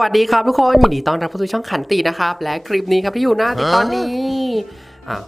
วัสดีครับทุกคนยินดีต้อนรับเข้าสู่ช่องขันตินะครับ และคลิปนี้ครับที่อยู่หน้าติดตอนนี้อ้าว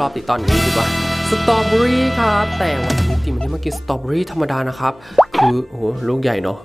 รอบๆติดตอนนี้ดีกว่าสตรอเบอรี่ครับ แต่วันนี้ติมันไม่ได้มากินสตรอเบอรี่ธรรมดานะครับ คือโอ้โหลูกใหญ่เนาะ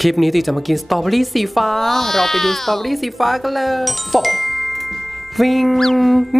คลิปนี้ติจะมากินสตรอเบอรี่สีฟ้า เราไปดูสตรอเบอรี่สีฟ้ากันเลยฟกวิง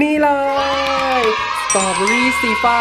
นี่เลยสตรอเบอรี่สีฟ้า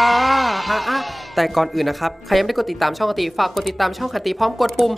อะอะแต่ก่อนอื่นนะครับใครยังไม่ได้กดติดตามช่องขันติฝากกดติดตามช่องขันติพร้อมกดปุ่ม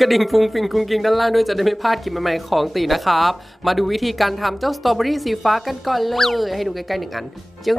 กระดิ่งฟุ้งฟิงกุ้งกิ้งด้านล่างด้วยจะได้ไม่พลาดคลิปใหม่ๆของตีนะครับ มาดูวิธีการทำเจ้าสตรอเบอรี่สีฟ้ากันก่อนเลย ให้ดูใกล้ๆหนึ่งอันจึง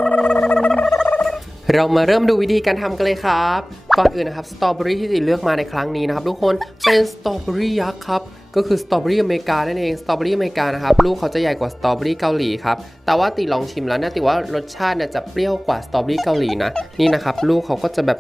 เรามาเริ่มดูวิธีการทำกันเลยครับ ก่อนอื่นนะครับสตรอเบอรี่ที่ติเลือกมาในครั้งนี้นะครับทุกคนเป็นสตรอเบอรี่ยักษ์ครับก็คือสตรอเบอรี่อเมริกานั่นเองสตรอเบอรี่อเมริกานะครับลูกเขาจะใหญ่กว่าสตรอเบอรี่เกาหลีครับแต่ว่าติลองชิมแล้วเนี่ยติว่ารสชาติเนี่ยจะเปรี้ยวกว่าสตรอเบอรี่เกาหลีนะนี่นะครับลูกเขาก็จะแบบ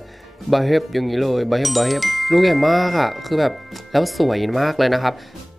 บาเฮบอย่างนี้เลยบาเฮบบาเฮบลูกใหญ่มากอะ คือแบบแล้วสวยมากเลยนะครับ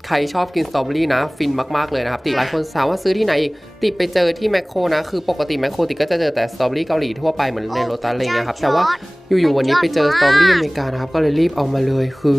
ใครชอบกินสตรอเบอรี่นะ ฟินมากๆเลยนะครับ ติหลายคนถามว่าซื้อที่ไหนอีก ติไปเจอที่แมคโครนะ คือปกติแมคโครติก็จะเจอแต่สตรอเบอรี่เกาหลีทั่วไปเหมือนในโลตัสอะไรอย่างเงี้ยครับ แต่ว่าอยู่ๆวันนี้ไปเจอสตรอเบอรี่อเมริกานะครับ ก็เลยรีบเอามาเลยคือ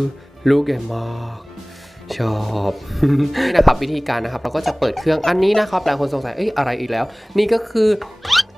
ลูกใหญ่มากชอบนี่นะครับวิธีการนะครับเราก็จะเปิดเครื่องอันนี้นะครับหลายคนสงสัยเอ้ยอะไรอีกแล้ว นี่ก็คือ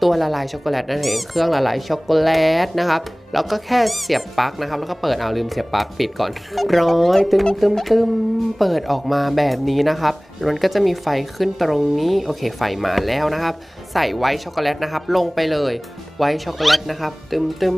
ตัวละลายช็อกโกแลตนั่นเองเครื่องละลายช็อกโกแลตนะครับแล้วก็แค่เสียบปลั๊กนะครับ แล้วก็เปิดเอาลืมเสียบปลั๊กปิดก่อน ร้อยตึมตึมตึมเปิดออกมาแบบนี้นะครับมันก็จะมีไฟขึ้นตรงนี้โอเคไฟมาแล้วนะครับ ใส่ white chocolate นะครับ ลงไปเลย white chocolate นะครับ ตึมตึม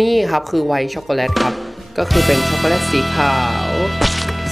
นี่ครับคือ white chocolate ครับ ก็คือเป็นช็อกโกแลตสีขาว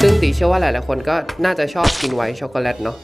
ซึ่งติเชื่อว่าหลายๆคนก็น่าจะชอบกิน white chocolate เนาะ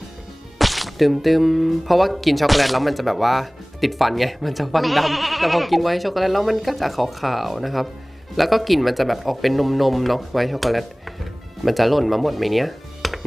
ตึมตึมเพราะว่ากินช็อกโกแลตแล้วมันจะแบบว่าติดฟันไง มันจะฟันดำแต่พอกิน white chocolate แล้วมันก็จะขาวๆนะครับ แล้วก็กลิ่นมันจะแบบออกเป็นนมๆเนาะ white chocolate มันจะหล่นมาหมดไหมเนี้ย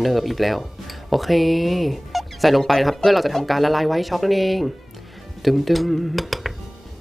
เนิบอีกแล้ว โอเค ใส่ลงไปนะครับ เพื่อเราจะทำการละลาย white choc นั่นเอง ตึมตึม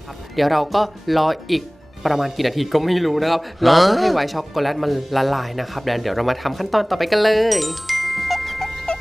ครับเดี๋ยวเราก็รออีกประมาณกี่นาทีก็ไม่รู้นะครับ รอเพื่อให้ไวท์ช็อกโกแลตมันละลายนะครับ แล้วเดี๋ยวเรามาทำขั้นตอนต่อไปกันเลย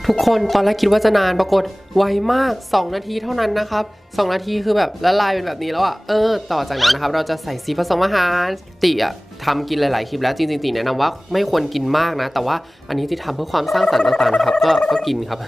ทุกคนตอนแรกคิดว่าจะนานปรากฏไวมาก 2 นาทีเท่านั้นนะครับ 2 นาทีคือแบบละลายเป็นแบบนี้แล้วอะ่ะเออ ต่อจากนั้นนะครับ เราจะใส่สีผสมอาหารติอะทำกินหลาย ๆ คลิปแล้วจริง ๆ ติแนะนำว่าไม่ควรกินมากนะ แต่ว่าอันนี้ที่ทำเพื่อความสร้างสรรค์ต่าง ๆ นะครับ ก็ก็กินครับ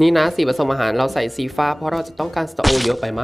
นี่นะสีผสมอาหารเราใส่สีฟ้า เพราะเราจะต้องการสตรอโอเยอะไปไหม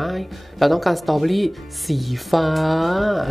เราต้องการสตรอเบอรี่สีฟ้า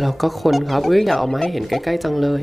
เราก็คนครับเอ้ยอยากเอามาให้เห็นใกล้ ๆ จังเลย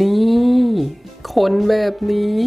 นี่คนแบบนี้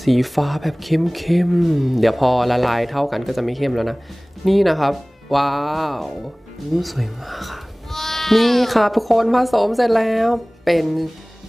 สีฟ้าแบบเข้มๆ เดี๋ยวพอละลายเท่ากันก็จะไม่เข้มแล้วนะ นี่นะครับ ว้าวนี่สวยมากค่ะ นี่ครับทุกคนผสมเสร็จแล้วเป็น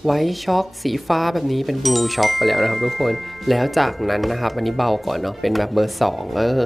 white choc สีฟ้าแบบนี้เป็น blue choc ไปแล้วนะครับทุกคนแล้วจากนั้นนะครับ อันนี้เบาก่อนเนาะเป็นแบบเบอร์2เออ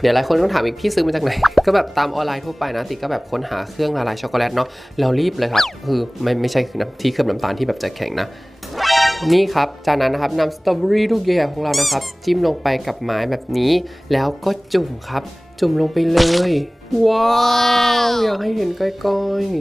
เดี๋ยวหลายคนต้องถามอีกพี่ซื้อมาจากไหน ก็แบบตามออนไลน์ทั่วไปนะ ติก็แบบค้นหาเครื่องละลายช็อกโกแลตเนาะเรารีบเลยครับ คือไม่ไม่ใช่คือน้ำที่เคลือบน้ำตาลที่แบบจะแข็งนะ นี่ครับ จากนั้นนะครับนำสตรอเบอรี่ลูกใหญ่ของเรานะครับ จิ้มลงไปกับไม้แบบนี้ แล้วก็จุ่มครับ จุ่มลงไปเลย ว้าวอยากให้เห็นใกล้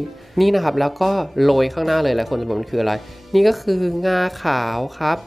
ๆนี่นะครับแล้วก็โรยข้างหน้าเลยหลายคนจะบอกมันคืออะไร นี่ก็คืองาขาวครับ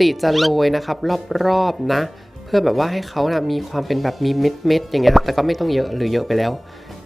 ติจะโรยนะครับ รอบๆนะ เพื่อแบบว่าให้เขานะมีความเป็นแบบมีเม็ดเม็ดๆอย่างเงี้ยครับแต่ก็ไม่ต้องเยอะหรือเยอะไปแล้ว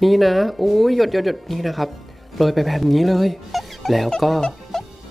นี่นะอุ้ยหยดหยดหยดนี่นะครับโรยไปแบบนี้เลย แล้วก็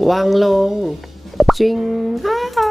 วางลง จริงอ่า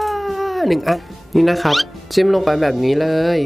หนึ่งอันนี่นะครับ จิ้มลงไปแบบนี้เลย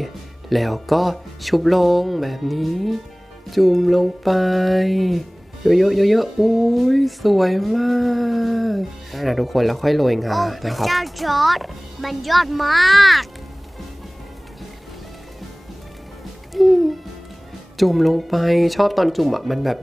แล้วก็ชุบลงแบบนี้ จุ่มลงไป เยอะๆเยอะๆอุ้ยสวยมากได้นะทุกคนแล้วค่อยโรยงาโอ้พระนะครับเจ้าจอร์จมันยอดมากจุ่มลงไปชอบตอนจุ่มอะมันแบบ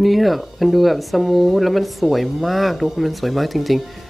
เนี่ย มันดูแบบ smooth แล้วมันสวยมากทุกคนมันสวยมากจริง ๆ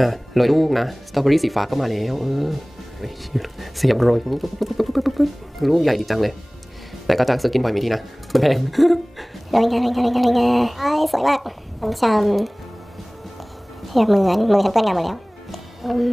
อะโรยลูกนะสตรอเบอรี่สีฟ้าก็มาแล้วเออเสียบโรยปุ๊บปุ๊บปุ๊บปุ๊บปุ๊บปุ๊บลูกใหญ่ดีจังเลย แต่ก็จะซื้อกินบ่อยไม่ดีนะ มันแพงโรยงาโรยงาโรยงาโรยงาไอ้ยสวยมากช้ำช้ำเทียบเหมือนมือฉันเปื้อนงาหมดแล้วอืม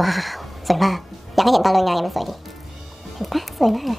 ว้าวสวยมากอยากให้เห็นตอนโรยงาเนี่ยมันสวยดีเห็นปะสวยมาก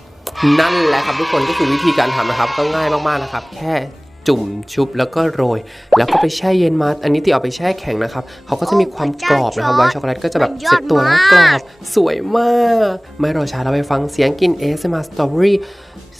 นั่นแหละครับทุกคนก็คือวิธีการทำนะครับก็ง่ายมากๆนะครับ แค่ จุ่มชุบแล้วก็โรย แล้วก็ไปแช่เย็นมา อันนี้ติเอาไปแช่แข็งนะครับเขาก็จะมีความกรอบนะครับ white chocolate ก็จะแบบเซ็ตตัวแล้วกรอบสวยมาก ไม่รอช้าเราไปฟังเสียงกินเอสมาสตรอเบอรี่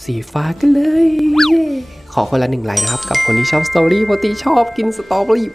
สีฟ้ากันเลย ขอคนละหนึ่งไลน์นะครับ กับคนที่ชอบสตรอเบอรี่เพราะตีชอบกินสตรอเบอรี่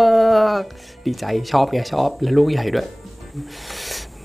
มากๆดีใจชอบไงชอบและลูกใหญ่ด้วย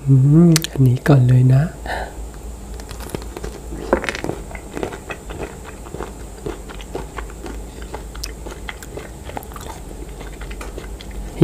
อืมอันนี้ก่อนเลยนะ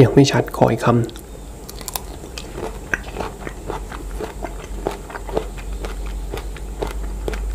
ยังไม่ชัดขออีกคำ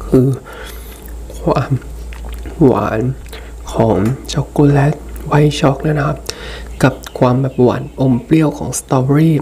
คือ ความหวานของช็อกโกแลตไวช็อกนะครับ กับความแบบหวานอมเปรี้ยวของสตรอเบอรี่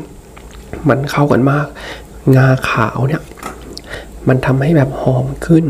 มันเข้ากันมาก งาขาวเนี่ย มันทำให้แบบหอมขึ้น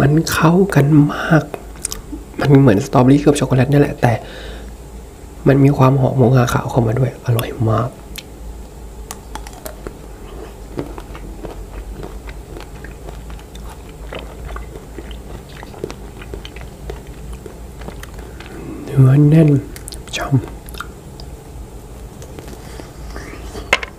มันเข้ากันมาก มันเหมือนสตรอเบอรี่กับช็อกโกแลตนี่แหละแต่ มันมีความหอมของงาขาวเข้ามาด้วย อร่อยมากเนื้อแน่นช่ำ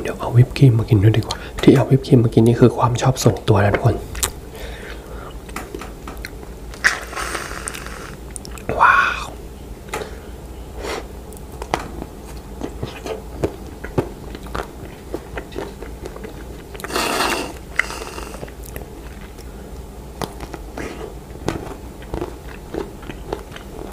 เดี๋ยวเอาวิป ครีมมากินด้วยดีกว่า ที่เอาวิปครีมมากินนี่คือความชอบส่วนตัวนะทุกคน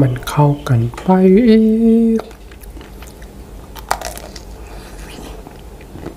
มันเข้ากันไปอีก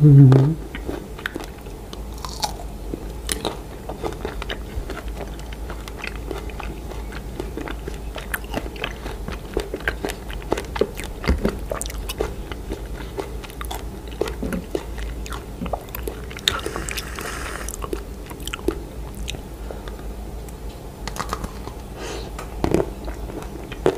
อืม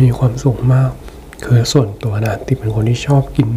มีความสุขมาก คือส่วนตัวนะติเป็นคนที่ชอบกิน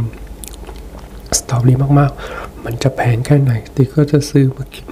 สตรอเบอรี่มากๆ มันจะแพงแค่ไหนติก็จะซื้อมากิน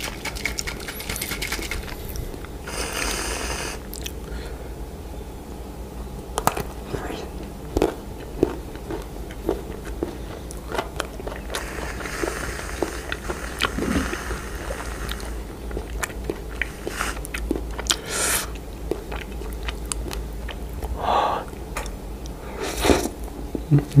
อ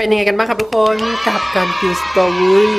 เป็นยังไงกันบ้างครับทุกคนกับการกินสตรอเบอรี่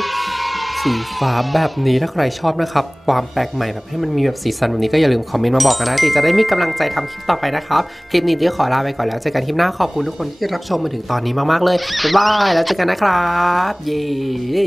สีฟ้าแบบนี้ถ้าใครชอบนะครับ ความแปลกใหม่แบบให้มันมีแบบสีสันแบบนี้ก็อย่าลืมคอมเมนต์มาบอกกันนะติจะได้มีกำลังใจทำคลิปต่อไปนะครับคลิปนี้ติขอลาไปก่อนแล้วเจอกันคลิปหน้าขอบคุณทุกคนที่รับชมมาถึงตอนนี้มากๆเลยบ๊ายบายแล้วเจอกันนะครับเย่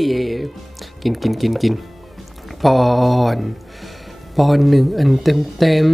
เย่กินกินกินกินปอนปอนหนึ่งอันเต็มเต็ม